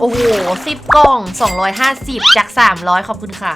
โอ้โหสิบกล่อง 250 จาก 300 ขอบคุณค่ะ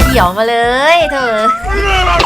เขียวมาเลยเธอ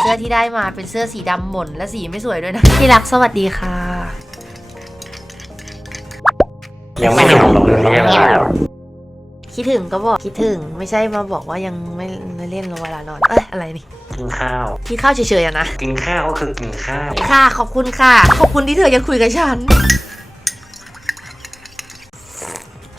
เสื้อที่ได้มาเป็นเสื้อสีดำหม่นและสีไม่สวยด้วยนะ ที่รักสวัสดีค่ะ ยังไม่จบหรอกเลยคิดถึงก็บอกคิดถึงไม่ใช่มาบอกว่ายังไม่เล่นลงเวลานอน เอ้ยอะไรนี่ กินข้าว กินข้าวเฉยๆอะนะ กินข้าวก็คือกินข้าว ค่ะ ขอบคุณค่ะ ขอบคุณที่เธอยังคุยกับฉัน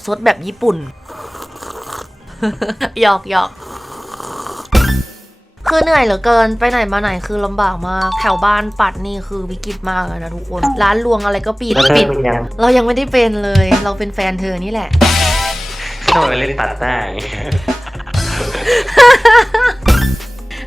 ซดแบบญี่ปุ่น หยอกหยอกคือเหนื่อยเหลือเกินไปไหนมาไหนคือลำบากมากแถวบ้านปัดนี่คือวิกฤตมากเลยนะทุกคน ร้านรวงอะไรก็ปิดแล้วเธอปิด เป็นยังเรายังไม่ได้เป็นเลย เราเป็นแฟนเธอนี่แหละ เข้าไปเล่นตัดได้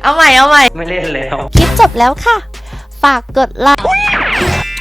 เอาใหม่เอาใหม่ไม่เล่นแล้ว คลิปจบแล้วค่ะ ฝากกดไลค์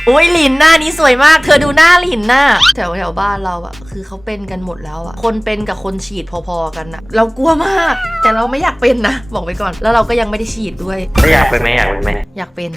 โอ้ยหลินหน้านี้สวยมาก เธอดูหน้าหลินหน้าแถวแถวบ้านเราอะคือเขาเป็นกันหมดแล้วอะคนเป็นกับคนฉีดพอๆกันอะเรากลัวมาก แต่เราไม่อยากเป็นนะบอกไปก่อน แล้วเราก็ยังไม่ได้ฉีดด้วยไม่อยากเป็นไหมอยากเป็นไหมอยากเป็น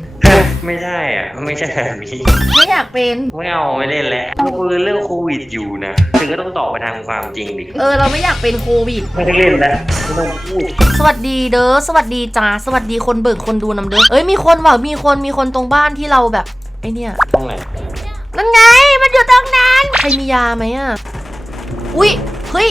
ไม่ได้อะ ไม่ใช่แบบนี้ ไม่อยากเป็น ไม่เอาไม่เล่นแล้วคุยเรื่องโควิดอยู่นะถึงก็ต้องตอบไปทางความจริงดิเออ เราไม่อยากเป็นโควิด ไม่ได้เล่นแล้วไม่ต้องพูดสวัสดีเด้อ สวัสดีจ้า สวัสดีคนเบิกคนดูนำเด้อ เอ้ย มีคนว่ะมีคน มีคนตรงบ้านที่เราแบบ ไอเนี่ย ตรงไหนนั่นไง มันอยู่ตรงนั้น ใครมียาไหมอะ อุ๊ย เฮ้ย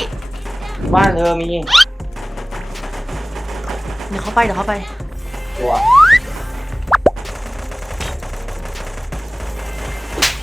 บ้านเธอมี เดี๋ยวเขาไป เดี๋ยวเขาไป ตัว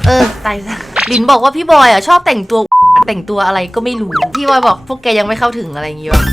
เออตายซะลินบอกว่าพี่บอยอะชอบแต่งตัวแต่งตัวอะไรก็ไม่รู้ พี่บอยบอกพวกแกยังไม่เข้าถึงอะไรอย่างงี้วะ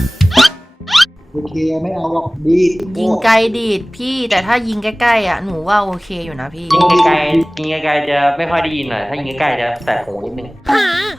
โอเคไม่เอาหรอกดียิงไกลดีดพี่แต่ถ้ายิงใกล้ๆอะหนูว่าโอเคอยู่นะพี่ยิงไกลๆยิงไกลๆจะไม่ค่อยได้ยินหน่อยถ้ายิงใกล้ๆจะแสบหูนิดนึง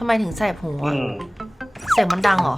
ทำไมถึงแสบหูอือะมเสียงมันดังเหรอ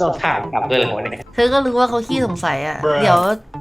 ต้องถามกลับด้วยเหรอวะเนี่ยเธอก็รู้ว่าเขาขี้สงสัยอะ เดี๋ยว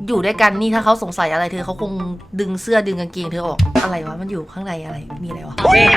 อยู่ด้วยกันนี่ถ้าเขาสงสัยอะไรเธอเขาคงดึงเสื้อดึงกางเกงเธอออก อะไรวะ มันอยู่ข้างในอะไร มีอะไรวะ นี่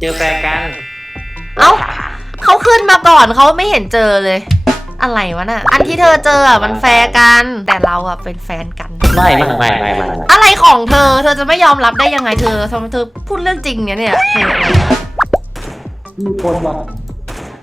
เจอแฟนกันเอ้าเขาขึ้นมาก่อนเขาไม่เห็นเจอเลย อะไรวะน่ะ อันที่เธอเจออะมันแฟร์กัน แต่เราอะเป็นแฟนกัน ไม่ไม่ไม่ไม่ไม่อะไรของเธอ เธอจะไม่ยอมรับได้ยังไงเธอทำไมเธอพูดเรื่องจริงเนี่ยเนี่ยเธอมีคนว่ะ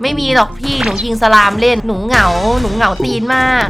ไม่มีหรอกพี่หนูยิงสลามเล่นหนูเหงา หนูเหงาตีนมาก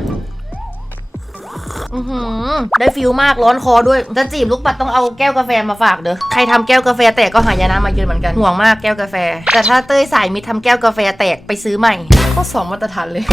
อือหือได้ฟิลมากร้อนคอด้วย จะจีบลูกปัดต้องเอาแก้วกาแฟมาฝากเด้อใครทำแก้วกาแฟแตกก็หายนะมาเยอะเหมือนกันห่วงมากแก้วกาแฟ แต่ถ้าเต้ยสายมิตรทำแก้วกาแฟแตกไปซื้อใหม่ก็สองมาตรฐานเลย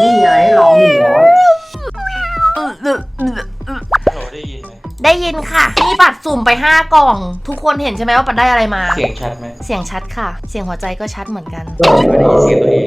นี่ไงให้ลองหนึ่งร้อย ได้ยินไหมได้ยินค่ะ มีบัตรสุ่มไป 5 กล่อง ทุกคนเห็นใช่ไหมว่าปัดได้อะไรมา เสียงชัดไหมเสียงชัดค่ะ เสียงหัวใจก็ชัดเหมือนกัน ไม่ได้ยินเสียงตัวเอง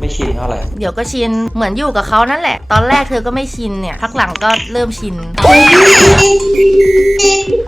ไม่ชินเท่าไหร่ เดี๋ยวก็ชิน เหมือนอยู่กับเขานั่นแหละ ตอนแรกเธอก็ไม่ชินเนี่ย พักหลังก็เริ่มชิน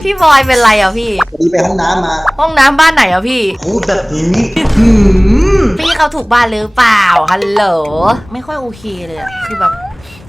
พี่บอยเป็นไรอะพี่พอดีไปห้องน้ำมาห้องน้ำบ้านไหนอะพี่ พูดแบบนี้หืมพี่เขาถูกบ้านหรือเปล่า ฮัลโหล ไม่ค่อยโอเคเลยอะคือแบบ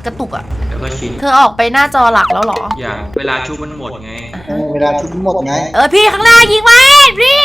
กระตุกอะเดี๋ยวก็ชินเธอออกไปหน้าจอหลักแล้วเหรอ อย่างเวลาชุบมันหมดไง เออเวลาชุดหมดไงเออพี่ข้างหน้ายิงมันพี่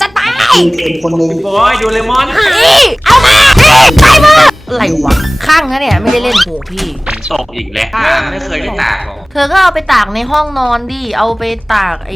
จัดไปมีเป็นคนหนึ่งบอยดูเลมอนพี่เอามาพี่ไปมาอะไรวะข้างนะเนี่ยไม่ได้เล่นโหพี่ ตกอีกแล้วไม่เคยได้ตากหรอกเธอก็เอาไปตากในห้องนอนดิ เอาไปตากไอ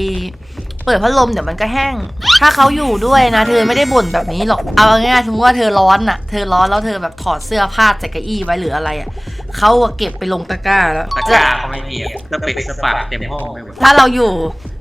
เปิดพัดลมเดี๋ยวมันก็แห้ง ถ้าเขาอยู่ด้วยนะ เธอไม่ได้บ่นแบบนี้หรอก เอาง่ายๆสมมติว่าเธอร้อนน่ะ เธอร้อนแล้วเธอแบบถอดเสื้อผ้าจากเก้าอี้ไว้หรืออะไรอะ เขาอะเก็บไปลงตะกร้าแล้ว ตะกร้าเขาไม่มีอะสเปกสปะเต็มห้องไปหมดถ้าเราอยู่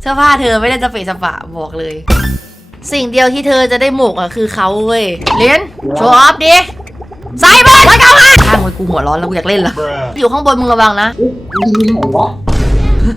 เสื้อผ้าเธอไม่ได้จะเปะสปะบอกเลย สิ่งเดียวที่เธอจะได้หมกอะคือเขาเว้ยเลียนโชว์ออฟดิไซเบอร์ไว้เก้าห้าข้างไว้กูหัวร้อนแล้วกูอยากเล่นละอยู่ข้างบนมึงระวังนะยิงไหนวะ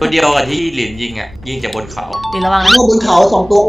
ตัวเดียวกับที่หลินยิงอะ ยิงจากบนเขาดิระวังนะว่าบนเขาสองตัว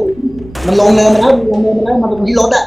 มันลงเนินมาแล้วมันลงเนินมาแล้วมาตรงที่รถอะ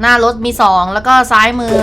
หน้ารถมีสองแล้วก็ซ้ายมือ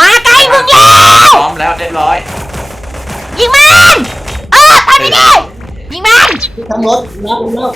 มาใกล้มึงแล้วพร้อมแล้วเรียบร้อยยิงมันเออทำไม่ได้ยิงมันทั้งรถนับลงแล้ว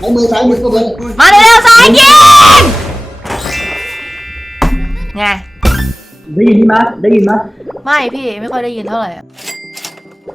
ซ้ายมือซ้ายมือก็เบิ้ลมาเร็วๆซ้ายยิงไงได้ยินไหมได้ยินไหมไม่พี่ไม่ค่อยได้ยินเท่าไหร่อะ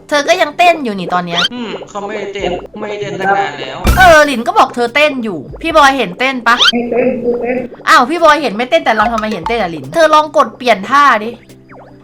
เธอก็ยังเต้นอยู่นี่ตอนเนี้ย อืมเขาไม่ได้เต้นไม่ได้เต้นตั้งนานแล้วเออหลินก็บอกเธอเต้นอยู่ พี่บอยเห็นเต้นปะให้เต้นกูเต้นอ้าวพี่บอยเห็นไม่เต้นแต่เราทำไมเห็นเต้นอะหลิน เธอลองกดเปลี่ยนท่าดิ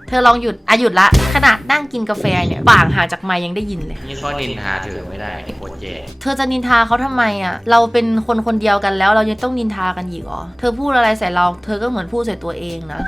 เธธอลองหยุดอะหยุดละ ขนาดนั่งกินกาแฟเนี่ยปากห่างจากไมค์ยังได้ยินเลย นี่เขานินทาเธอไม่ได้โคตรแย่เธอจะนินทาเขาทำไมอะ เราเป็นคนคนเดียวกันแล้ว เรายังต้องนินทากันอีกเหรอ เธอพูดอะไรใส่เรา เธอก็เหมือนพูดใส่ตัวเองนะ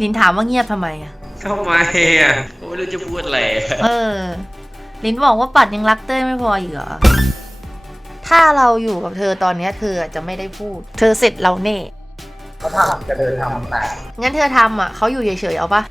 ลินถามว่าเงียบทำไมอะ ทำไมอะผมไม่รู้จะพูดอะไรเออ ลินบอกว่าปัดยังรักเต้ยไม่พออีกเหรอ ถ้าเราอยู่กับเธอตอนเนี้ยเธอจะไม่ได้พูด เธอเสร็จเราแน่เขาทำจะเดินทำแต่งั้นเธอทำอะเขาอยู่เฉยๆเอาปะ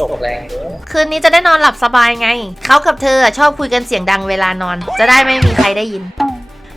ตกแรงเยอะคืนนี้จะได้นอนหลับสบายไง เขากับเธออะชอบคุยกันเสียงดังเวลานอน จะได้ไม่มีใครได้ยิน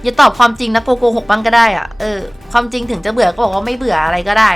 อย่าตอบความจริงนะโกโกหกบ้างก็ได้อะเออ ความจริงถึงจะเบื่อก็บอกว่าไม่เบื่ออะไรก็ได้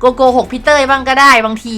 โกโกหกพี่เต้ยบ้างก็ได้บางที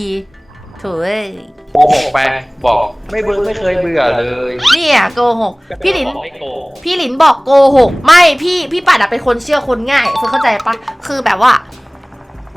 โถ่เอ้ยโกหกไปบอกไม่เบื่อไม่เคยเบื่อเลยเนี่ยโกหกพี่หลิน ไม่โกหกพี่หลินบอกโกหก ไม่พี่พี่ปัดอะเป็นคนเชื่อคนง่ายเธอเข้าใจปะคือแบบว่า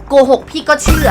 โกหกพี่ก็เชื่อ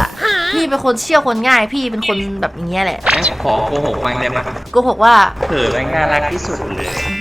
พี่เป็นคนเชื่อคนง่าย พี่เป็นคนแบบอย่างเงี้ยแหละงั้นขอโกหกบ้างได้ไหมโกหกว่าเธอแม่งน่ารักที่สุดเลย อื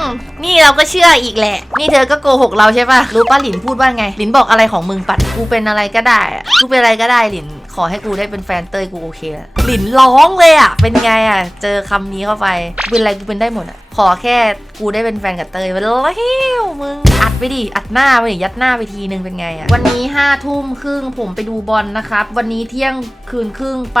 มนี่เราก็เชื่ออีกแหละ นี่เธอก็โกหกเราใช่ปะรู้ปะหลินพูดว่าไงหลินบอกอะไรของมึงปัดกูเป็นอะไรก็ได้อะกูเป็นอะไรก็ได้หลิน ขอให้กูได้เป็นแฟนเต้ยกูโอเคละหลินร้องเลยอะเป็นไงอะเจอคำนี้เข้าไปกูเป็นอะไรกูเป็นได้หมดอะขอแค่กูได้เป็นแฟนกับเตยไปแล้วมึง อัดไปดิ อัดหน้าไปดิยัดหน้าไปทีนึงเป็นไงอะวันนี้ห้าทุ่มครึ่งผมไปดูบอลนะครับ วันนี้เที่ยงคืนครึ่งเป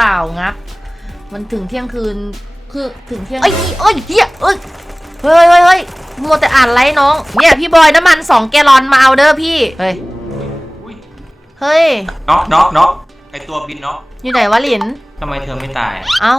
ล่างับ มันถึงเที่ยงคืนคือถึงเที่ยงเอ้ยเอ้ยเฮียเอ้ยเฮ้ยเฮ้ยเฮ้ยมัวแต่อ่านไลน์น้อง เนี่ยพี่บอยน้ำมันสองแกลลอนมาเอาเด้อพี่ เฮ้ยอุ้ยเฮ้ยน็อกน็อกน็อก ไอตัวบินน็อกอยู่ไหนวะหลิน ทำไมเธอไม่ตาย เอ้า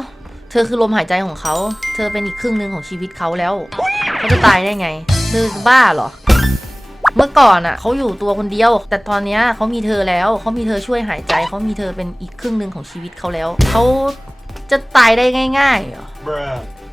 เธอคือลมหายใจของเขา เธอเป็นอีกครึ่งหนึ่งของชีวิตเขาแล้ว เขาจะตายได้ไง เธอบ้าเหรอ เมื่อก่อนอะเขาอยู่ตัวคนเดียว แต่ตอนเนี้ยเขามีเธอแล้ว เขามีเธอช่วยหายใจ เขามีเธอเป็นอีกครึ่งหนึ่งของชีวิตเขาแล้ว เขาจะตายได้ง่ายๆเหรอ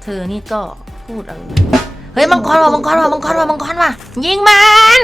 เธอนี่ก็พูดอะไร เฮ้ยมังกรว่ะมังกรว่ะมังกรว่ะมังกรว่ะยิงมัน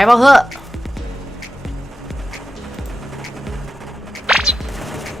ตายป่ะเหอะ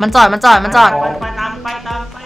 มันจอดมันจอดมันจอดไปตามไปตามไป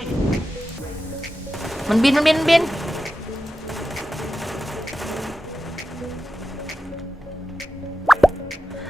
มันบินมันบินมันบิน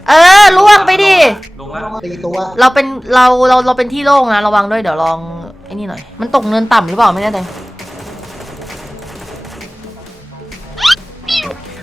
เออล่วงไปดิ ลงแล้วตีตัวเราเป็นเราเราเราเป็นที่โล่งนะระวังด้วยเดี๋ยวลองไอ้นี่หน่อย มันตกเนินต่ำหรือเปล่าไม่แน่ใจ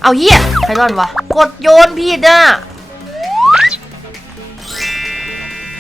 เอาเหี้ยใครรอดวะ กดโยนผิดอะ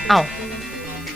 เอา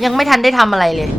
ยังไม่ทันได้ทำอะไรเลย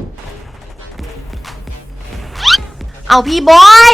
เอาพี่บอย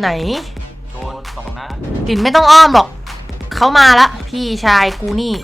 ไหน โดนสองนัดลินไม่ต้องอ้อมหรอก เขามาละ พี่ชายกูนี่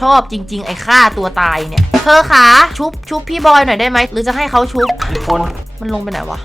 ชอบจริง ๆ ไอ้ฆ่าตัวตายเนี่ย เธอขาชุบชุบพี่บอยหน่อยได้ไหม หรือจะให้เขาชุบ อีกคน มันลงไปไหนวะ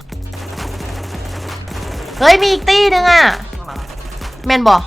เฮ้ยมีอีกตีนึงอะแมนบอ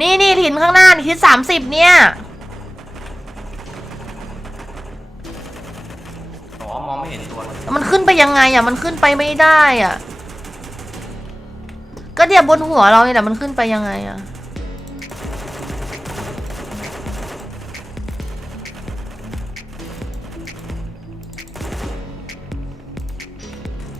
นี่นี่ถินข้างหน้านี่ทิศสามสิบเนี่ย อ๋อมองไม่เห็นตัวมันขึ้นไปยังไงอะ มันขึ้นไปไม่ได้อะ ก็เดี๋ยวบนหัวเราเนี่ยแหละมันขึ้นไปยังไงอะ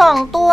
สองตัว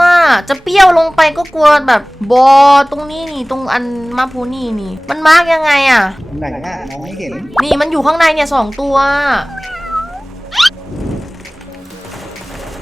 จะเปรี้ยวลงไปก็กลัวแบบบอตรงนี้นี่ตรงอันมาพูนี่นี่ มันมาร์กยังไงอะไหนอะมองไม่เห็น นี่มันอยู่ข้างในเนี่ยสองตัว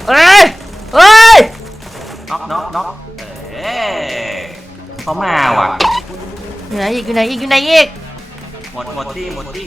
เอ้ยเอ้ยน็อกน็อกน็อกเอ๊เขามาว่ะ อยู่ไหนอีกอยู่ไหนอีกอยู่ไหนอีก หมดหมดที่หมดที่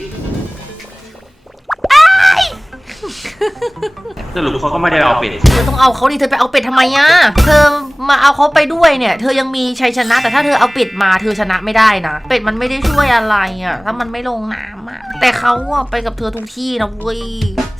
สรุปเขาก็ไม่ได้เอาเป็ดเธอต้องเอาเขาดิเธอไปเอาเป็ดทำไมอะเธอมาเอาเขาไปด้วยเนี่ย เธอยังมีชัยชนะ แต่ถ้าเธอเอาเป็ดมาเธอชนะไม่ได้นะ เป็ดมันไม่ได้ช่วยอะไรอะ ถ้ามันไม่ลงน้ำอะ แต่เขาอะไปกับเธอทุกที่นะเว้ย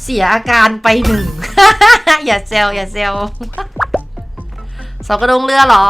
เสียอาการไปหนึ่ง อย่าแซวอย่าแซวเสากระดงเรือเหรอ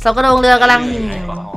เสากระดงเรือกำลังห้ก่อนอ๋อ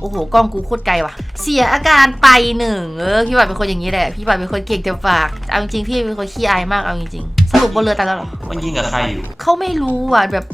โอ้โหกล้องกูโคตรไกลว่ะ เสียอาการไปหนึ่งเออพี่บัตรเป็นคนอย่างนี้แหละพี่บัตรเป็นคนเก่งแต่ปากเอาจริงๆพี่เป็นคนขี้อายมากเอาจริงๆสรุปบนเรือตายแล้วเหรอมันยิงกับใครอยู่ เขาไม่รู้อะแบบ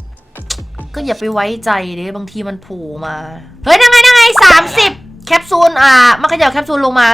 ก็อย่าไปไว้ใจเด้บางทีมันโผล่มาเฮ้ยนั่งไงนั่งไงสามสิบแคปซูลอ่ามันขยับแคปซูลลงมา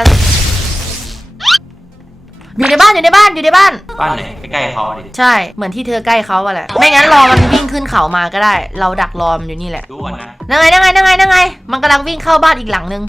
อยู่ในบ้านอยู่ในบ้านอยู่ในบ้าน บ้านไหนใกล้ๆเขาดิใช่ เหมือนที่เธอใกล้เขาอะแหละ ไม่งั้นรอมันวิ่งขึ้นเขามาก็ได้ เราดักรอมันอยู่นี่แหละ ดูก่อนนะนั่งไงนั่งไงนั่งไงนั่งไง มันกำลังวิ่งเข้าบ้านอีกหลังนึง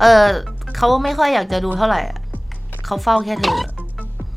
เออเขาไม่ค่อยอยากจะดูเท่าไหร่อะเขาเฝ้าแค่เธอ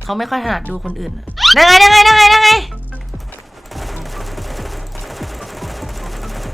เขาไม่ค่อยถนัดดูคนอื่นอะนั่งไงนั่งไงนั่งไงนั่งไง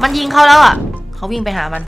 มันยิงเขาแล้วอะเขาวิ่งไปหามัน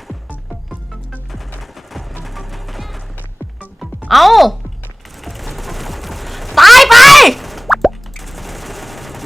เอา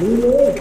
นี่เลย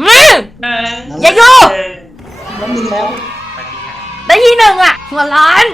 อืม อย่าโยกน้ำมินแล้ว ได้ที่หนึ่งอะ หัวล้าน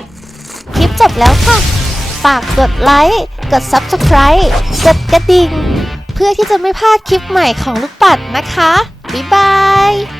คลิปจบแล้วค่ะ ฝากกดไลค์ กด Subscribe กดกระดิ่ง เพื่อที่จะไม่พลาดคลิปใหม่ของลูกปัดนะคะ บ๊ายบาย